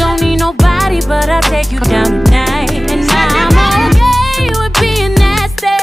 Don't need nobody, but I'll take you down tonight. And I'm okay with being nasty.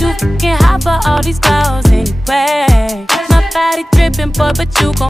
Too fucking hot for all these clothes anyway. My body dripping, boy, but you gon'